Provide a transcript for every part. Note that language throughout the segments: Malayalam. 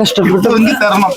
കഷ്ടപ്പെട്ടു കിട്ടുമെങ്കിൽ തരണം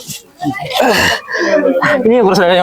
ഇനി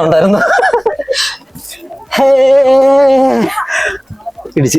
ഉണ്ടായിരുന്നു. ഇടിച്ച്.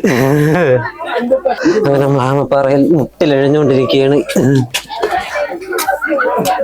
മാമപ്പാറയിൽ മുട്ടിലെഴഞ്ഞുകൊണ്ടിരിക്കുകയാണ്.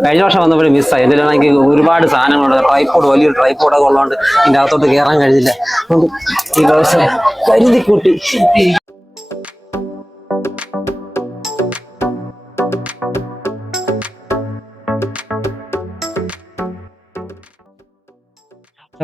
കഴിഞ്ഞ വർഷം വന്നപ്പോഴും മിസ്സായി എന്റെ ആണെങ്കിൽ ഒരുപാട് സാധനങ്ങളുണ്ട്. ട്രൈപ്പോഡ് വലിയൊരു ട്രൈപ്പോഡൊക്കെ ഉള്ളതുകൊണ്ട് ഇതിന്റെ അകത്തോട്ട് കയറാൻ കഴിഞ്ഞില്ല. ഈ പ്രാവശ്യം കരുതി കൂട്ടി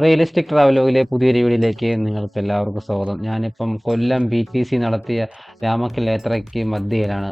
റിയലിസ്റ്റിക് ട്രാവലോഗിലെ പുതിയൊരു വീഡിയോയിലേക്ക് നിങ്ങൾക്ക് എല്ലാവർക്കും സ്വാഗതം. ഞാനിപ്പം കൊല്ലം ബി ടി സി നടത്തിയ രാമക്കൽ യാത്രയ്ക്ക് മധ്യയിലാണ്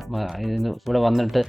ഇവിടെ വന്നിട്ട്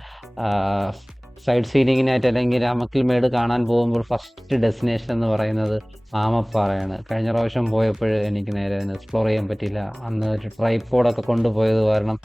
സൈഡ് സീനിങ്ങിനായിട്ട് അല്ലെങ്കിൽ രാമക്കൽ മേട് കാണാൻ പോകുമ്പോൾ ഫസ്റ്റ് ഡെസ്റ്റിനേഷൻ എന്ന് പറയുന്നത് ആമപ്പാറയാണ് കഴിഞ്ഞ പ്രാവശ്യം പോയപ്പോൾ എനിക്ക് നേരെ എക്സ്പ്ലോർ ചെയ്യാൻ പറ്റിയില്ല. അന്ന് ഒരു ട്രൈപ്പോഡൊക്കെ കൊണ്ടുപോയത് കാരണം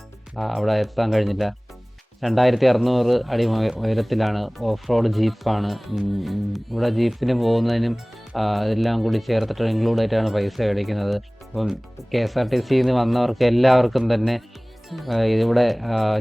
അവിടെ എത്താൻ കഴിഞ്ഞില്ല. രണ്ടായിരത്തി അറുന്നൂറ് അടി ഉയരത്തിലാണ് ഓഫ് റോഡ് ജീപ്പാണ് ഇവിടെ ജീപ്പിന് പോകുന്നതിനും എല്ലാം കൂടി ചേർത്തിട്ട് ഇൻക്ലൂഡ് ആയിട്ടാണ് പൈസ മേടിക്കുന്നത്. അപ്പം കെ എസ് ആർ ടി സിയിൽ നിന്ന് വന്നവർക്ക് എല്ലാവർക്കും തന്നെ ഇവിടെ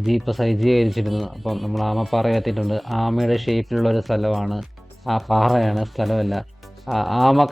ജീപ്പ് സജ്ജീകരിച്ചിരുന്നു. അപ്പം നമ്മൾ ആമപ്പാറ എത്തിയിട്ടുണ്ട് ആമയുടെ ഷേപ്പിലുള്ള ഒരു സ്ഥലമാണ്. ആ പാറയാണ് സ്ഥലമല്ല. ആമ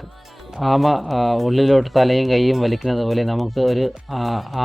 ആമ ഉള്ളിലോട്ട് തലയും കൈയും വലിക്കുന്നത് പോലെ നമുക്ക് ഒരു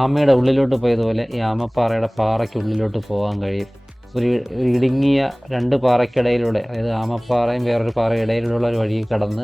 ആമയുടെ ഉള്ളിലോട്ട് പോയതുപോലെ ഈ ആമപ്പാറയുടെ പാറയ്ക്ക് ഉള്ളിലോട്ട് പോകാൻ കഴിയും. ഒരു ഇടുങ്ങിയ രണ്ട് പാറയ്ക്കിടയിലൂടെ അതായത് ആമപ്പാറയും വേറൊരു പാറ ഇടയിലുള്ള ഒരു വഴി കടന്ന്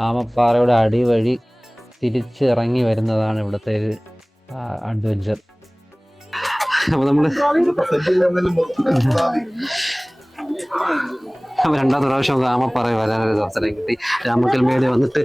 ആമപ്പാറയുടെ അടിവഴി തിരിച്ച് ഇറങ്ങി വരുന്നതാണ് ഇവിടുത്തെ ഒരു അഡ്വഞ്ചർ അപ്പോൾ നമ്മൾ രണ്ടാമത്തെ പ്രാവശ്യം ആമപ്പാറ വരാനൊരു അവസരം കിട്ടി. രാമക്കൽ മേട് വന്നിട്ട്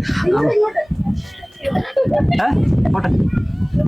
പോട്ടെ.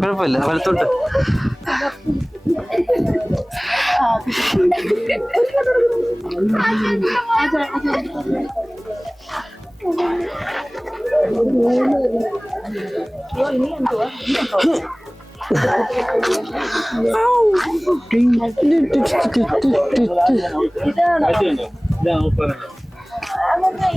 കുഴപ്പമില്ല. വലത്തോട്ട്.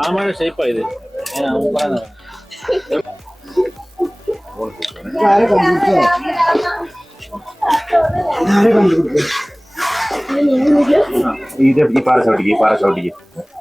ആമയുടെ ഷേപ്പാ ഇത് ഞാൻ അവൻ പറയുന്നത് ഈ പാറ ചവിട്ടിക്ക് ഈ പാറ ചവിട്ടിക്ക്.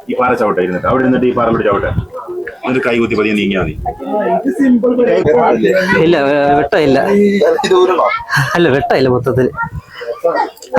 ഈ പാറ ചവിട്ട ഇരുന്നിട്ട്. അവിടെ ഇരുന്നിട്ട് ഈ പാറ പിടിച്ച് ചവിട്ടെ. എന്നിട്ട് കൈ കുത്തി പതിയെ നീങ്ങിയാൽ മതി. ഇല്ല വെട്ടമില്ല അല്ല വെട്ടമില്ല മൊത്തത്തിൽ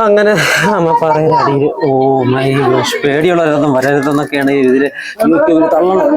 അങ്ങനെ ആമപ്പാറയുടെ അടിയിൽ ഓ മൈ പേടിയുള്ളവരൊന്നും വരരുതെന്നൊക്കെയാണ് ഇതിൽ യൂട്യൂബിൽ തള്ളണം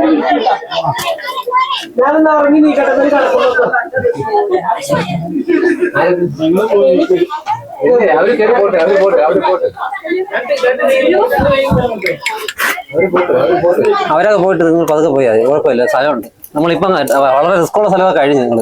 അവരൊക്കെ പോയിട്ട് നിങ്ങൾ പതുക്കെ പോയാൽ മതി കുഴപ്പമില്ല സ്ഥലമുണ്ട്. നമ്മളിപ്പം വളരെ റിസ്ക്കുള്ള സ്ഥലമൊക്കെ കഴിഞ്ഞു നിങ്ങൾ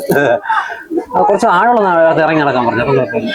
കുറച്ച് ആഴമുള്ള നാളത്ത് ഇറങ്ങി നടക്കാൻ പറഞ്ഞു അപ്പം കുഴപ്പമില്ല.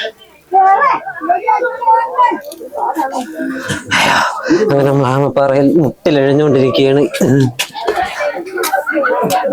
നമ്മൾ മാമപ്പാറയിൽ മുട്ടിലെഴഞ്ഞുകൊണ്ടിരിക്കുകയാണ്.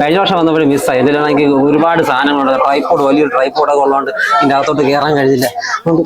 കഴിഞ്ഞ വർഷം വന്നപ്പോഴും മിസ്സായി എന്റെ എനിക്ക് ഒരുപാട് സാധനങ്ങളുണ്ട്. ട്രൈപ്പോഡ് വലിയൊരു ട്രൈപ്പോഡൊക്കെ ഉള്ളതുകൊണ്ട് ഇതിന്റെ അകത്തോട്ട് കയറാൻ കഴിഞ്ഞില്ല. അതുകൊണ്ട്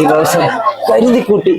ഈ പ്രാവശ്യം കരുതി കൂട്ടി.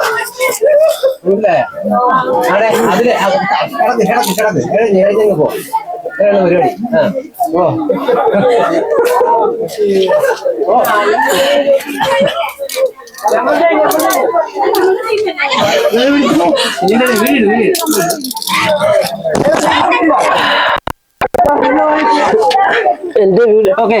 എന്റെ വീട് ഓക്കെ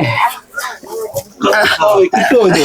കിട്ടുമോ ഇത്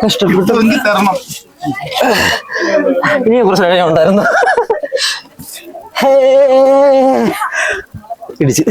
കഷ്ടപ്പെട്ടു കിട്ടുമെങ്കിൽ തരണം ഇനി കുറച്ച് കഴിയാൻ ഉണ്ടായിരുന്നു. ഇടിച്ച്.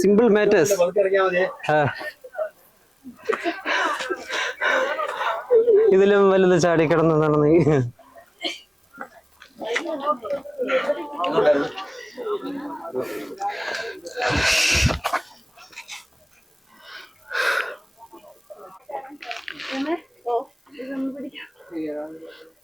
സിമ്പിൾ മാറ്റേഴ്സ് ഇതിലും വലുത് ചാടി കിടന്നതാണ് നീ?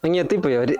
അങ്ങ് എത്തിപ്പോയി അവർ?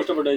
ഇഷ്ടപ്പെട്ടു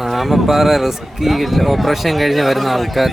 നാമപ്പാറ റിസ്കി ഓപ്പറേഷൻ കഴിഞ്ഞ് വരുന്ന ആൾക്കാർ.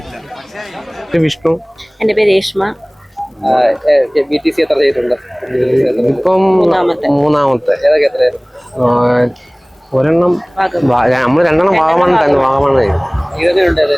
വിഷ്ണു. എന്റെ പേര് രേഷ്മ. ബി ടി സി എത്ര ചെയ്തിട്ടുണ്ട്? ഇപ്പം മൂന്നാമത്തെ. മൂന്നാമത്തെ. ഏതൊക്കെ എത്രയായിരുന്നു? ഒരെണ്ണം നമ്മൾ രണ്ടെണ്ണം വാഗമണ് തന്നെ വാഗമണ്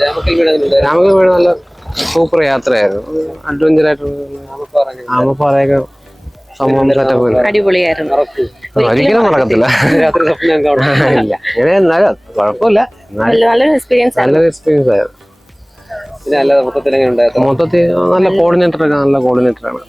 രാമക്കൽ വീട് നല്ല സൂപ്പർ യാത്രയായിരുന്നു. അഡ്വഞ്ചർ ആയിട്ടുള്ള ആമപ്പാറയൊക്കെ സംഭവം സെറ്റപ്പ് അടിപൊളിയായിരുന്നു. ഒരിക്കലും ഇങ്ങനെ എന്നാലും കുഴപ്പമില്ല. നല്ലൊരു എക്സ്പീരിയൻസ് നല്ലൊരു എക്സ്പീരിയൻസ് ആയിരുന്നു. മൊത്തത്തിൽ നല്ല കോർഡിനേറ്റർ ഒക്കെ നല്ല കോർഡിനേറ്റർ ആണ്.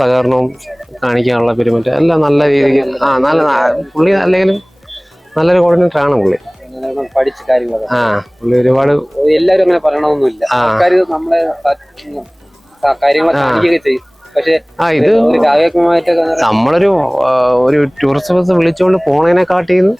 സഹകരണവും കാണിക്കാനുള്ള പെരുമാറ്റം എല്ലാം നല്ല രീതിക്ക് ആ നല്ല പുള്ളി അല്ലെങ്കിലും നല്ലൊരു കോർഡിനേറ്റർ ആണ് പുള്ളി. പഠിച്ച കാര്യങ്ങൾ ആ പുള്ളി ഒരുപാട് എല്ലാവരും അങ്ങനെ പറയണമെന്നില്ല നമ്മളെ കാര്യങ്ങൾ കാണിക്കുകയൊക്കെ ചെയ്യും. ആ ഇത് നമ്മളൊരു ഒരു ടൂറിസ്റ്റ് ബസ് വിളിച്ചുകൊണ്ട് പോണതിനെക്കാട്ടിന്ന്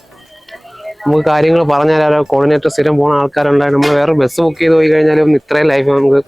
നമുക്ക് കാര്യങ്ങൾ പറഞ്ഞാലോ കോർഡിനേറ്റർ സ്ഥിരം പോണ ആൾക്കാരുണ്ടായി നമ്മൾ വേറെ ബസ് ബുക്ക് ചെയ്ത് പോയി കഴിഞ്ഞാലും ഇത്രയും ലൈഫ് നമുക്ക്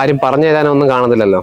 ആരും പറഞ്ഞു തരാനൊന്നും കാണത്തില്ലല്ലോ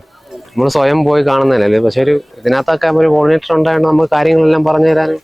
നമ്മൾ സ്വയം പോയി കാണുന്നതല്ലേ. പക്ഷെ ഒരു ഇതിനകത്തൊക്കെ ഒരു കോർഡിനേറ്റർ ഉണ്ടായത് നമുക്ക് കാര്യങ്ങളെല്ലാം പറഞ്ഞു തരാനും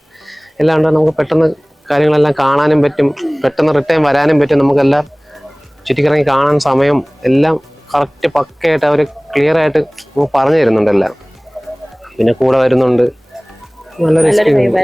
എല്ലാം ഉണ്ട് നമുക്ക് പെട്ടെന്ന് കാര്യങ്ങളെല്ലാം കാണാനും പറ്റും. പെട്ടെന്ന് റിട്ടേൺ വരാനും പറ്റും. നമുക്കെല്ലാം ചുറ്റിക്കിറങ്ങി കാണാൻ സമയം എല്ലാം കറക്റ്റ് പക്കയായിട്ട് അവർ ക്ലിയർ ആയിട്ട് പറഞ്ഞു തരുന്നുണ്ട് എല്ലാം. പിന്നെ കൂടെ വരുന്നുണ്ട്. നല്ല എക്സ്പീരിയൻസ്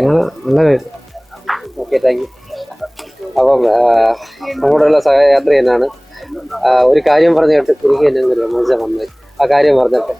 ഓക്കെ താങ്ക് യു അപ്പം നമ്മോടുള്ള സഹയാത്ര തന്നെയാണ് ഒരു കാര്യം പറഞ്ഞു കേട്ട് എനിക്ക് തന്നെ ഒരു മനസ്സിൽ വന്നത്. ആ കാര്യം പറഞ്ഞിട്ട്.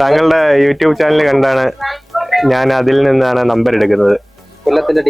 താങ്കളുടെ യൂട്യൂബ് ചാനൽ കണ്ടാണ് ഞാൻ അതിൽ നിന്നാണ് നമ്പർ എടുക്കുന്നത്. കൊല്ലത്തിന്റെ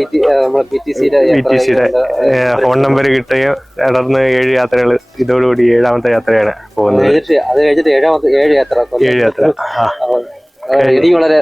ഫോൺ നമ്പർ കിട്ടുകയും തുടർന്ന് ഏഴ് യാത്രകൾ ഇതോടുകൂടി ഏഴാമത്തെ യാത്രയാണ് പോകുന്നത്. അത് കഴിഞ്ഞിട്ട് ഏഴാമത്തെ ഏഴ് യാത്ര. ഏഴ് യാത്ര ഇനി വളരെ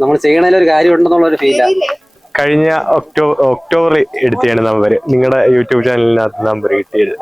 നമ്മൾ ചെയ്യണതിൽ ഒരു കാര്യം ഉണ്ടെന്നുള്ള ഒരു ഫീലാണ് കഴിഞ്ഞ ഒക്ടോബർ ഒക്ടോബറിൽ എടുത്തതാണ് നമ്പർ. നിങ്ങളുടെ യൂട്യൂബ് ചാനലിനകത്ത് നമ്പർ കിട്ടിയത്.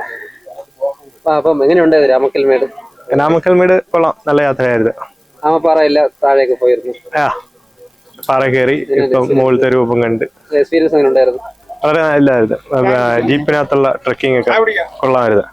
അപ്പം എങ്ങനെയുണ്ട് രാമക്കൽമേട്? രാമക്കൽമേട് കൊള്ളാം നല്ല യാത്രയായിരുന്നു. ആമപ്പാറ എല്ലാം താഴേക്ക് പോയിരുന്നു. ആ. പാറ കയറി ഇപ്പം മുകളിലത്തെ രൂപം കണ്ട്. എക്സ്പീരിയൻസ് അങ്ങനെ ഉണ്ടായിരുന്നു. വളരെ നല്ലതായിരുന്നു ജീപ്പിനകത്തുള്ള ട്രക്കിംഗ് ഒക്കെ കൊള്ളാമായിരുന്നു.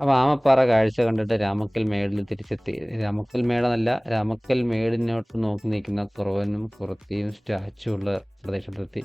അപ്പൊ ആമപ്പാറ കാഴ്ച കണ്ടിട്ട് രാമക്കൽ മേടിൽ തിരിച്ചെത്തി. രാമക്കൽ മേടെന്നല്ല രാമക്കൽ മേടിനോട്ട് നോക്കി നിൽക്കുന്ന കുറവനും കുറത്തിയും സ്റ്റാച്ചു ഉള്ള പ്രദേശത്തെത്തി.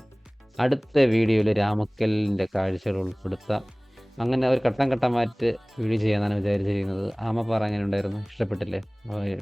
അടുത്ത വീഡിയോയിൽ രാമക്കലിന്റെ കാഴ്ചകൾ ഉൾപ്പെടുത്താം. അങ്ങനെ ഒരു ഘട്ടം ഘട്ടമായിട്ട് വീഡിയോ ചെയ്യാനാണ് വിചാരിച്ചിരിക്കുന്നത്. ആമപ്പാറ അങ്ങനെ ഉണ്ടായിരുന്നു? ഇഷ്ടപ്പെട്ടില്ലേ?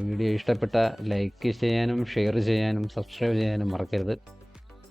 വീഡിയോ ഇഷ്ടപ്പെട്ട ലൈക്ക് ചെയ്യാനും ഷെയർ ചെയ്യാനും സബ്സ്ക്രൈബ് ചെയ്യാനും മറക്കരുത്.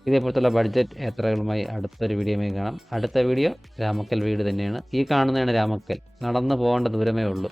ഇതേപോലത്തുള്ള ബഡ്ജറ്റ് യാത്രകളുമായി അടുത്തൊരു വീഡിയോയുമായി കാണാം. അടുത്ത വീഡിയോ രാമക്കൽ വീട് തന്നെയാണ്. ഈ കാണുന്നതാണ് രാമക്കൽ. നടന്നു പോകേണ്ട ദൂരമേ ഉള്ളൂ.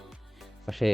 പക്ഷേ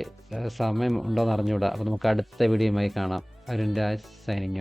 സമയം ഉണ്ടോയെന്ന് അറിഞ്ഞുകൂടാ. അപ്പോൾ നമുക്ക് അടുത്ത വീഡിയോയുമായി കാണാം. അരുൺ രാജ് സൈനിങ്